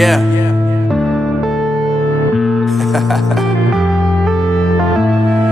Yeah.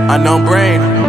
Unknown brain.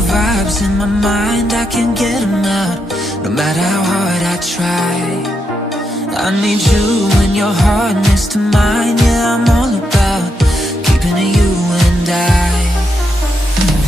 Vibes in my mind, I can't get them out, no matter how hard I try. I need you and your hardness to mine, yeah, I'm all about keeping it you and I.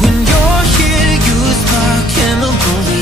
When you're here, you spark chemical